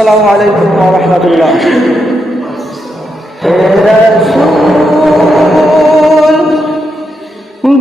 আসসালামু আলাইকুম রহমতুল্লাহ।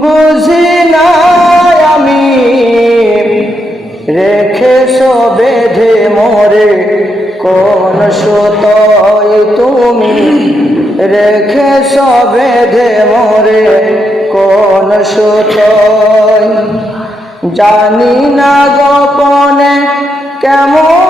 বুঝি না আমি রেখেছ বেঁধে মরে, কোন সুতোয় তুমি রেখেছ বেঁধে মরে, কোন সুতোয়? জানি না গোপনে কেমন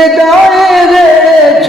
হৃদয়ে রেছ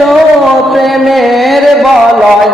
প্রেমের বলয়।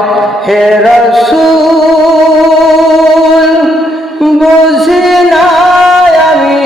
হে রসুল, বুঝি না আমি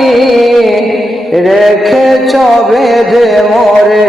রেখেছ বেঁধে মরে।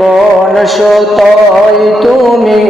কোন সতয় তুমি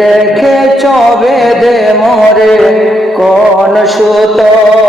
রেখেছ বেঁধে মরে? কোন সুতয়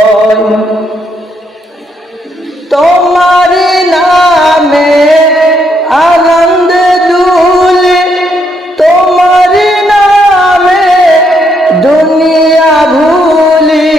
দুনিয়া ভুলি,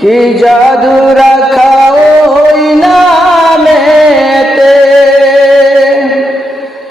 কি জাদু রাখা ওই নামেতে?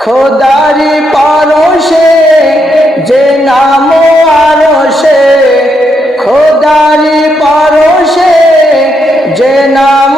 খোদারি পারসে যে নাম আরসে খোদারি পারসে যে নাম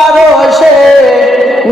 আরসে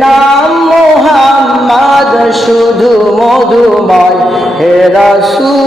নাম মোহাম্মদ শুধু মধুময়, হে রাসূল।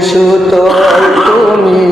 কোন তুমি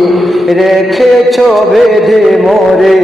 রেখেছো বেঁধে মোরে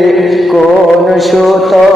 কোন সুতো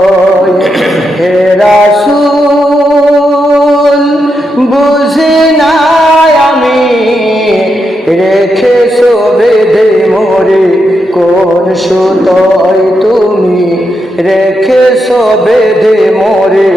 হে রাসূল, বুঝি না আমি রেখেছো বেঁধে মোরে কোন সুতোয়। তুমি রেখেছো বেঁধে মোরে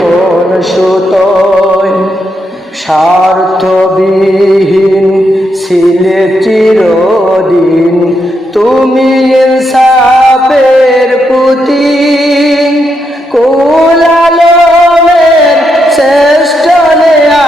কোন সুতোয়। স্বার্থবিহীন ছিলে চিরদিন। তুমি সাপের পুতি কুলালের শ্রেষ্ঠ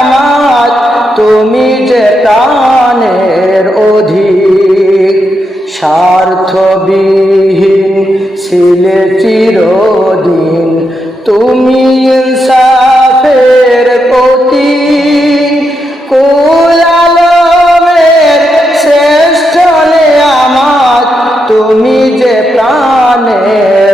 আমার তুমি যে প্রাণের অধিক। স্বার্থবিহীন ছিলে চিরদিন। তুমি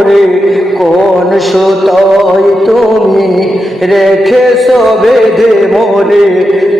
মোরে কোন সুতোয় তুমি রেখেছো বেঁধে মোরে?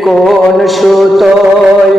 কোন সুতোয়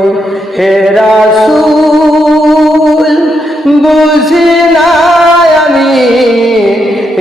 হে রাসূল, বুঝি না আমি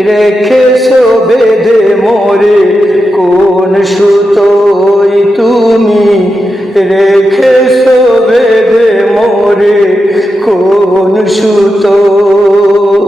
রেখেছো বেঁধে মোরে? কোন সুতোয় তুমি রেখেছো বেঁধে মোরে? কোন সুতোয়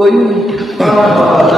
Oh, my God.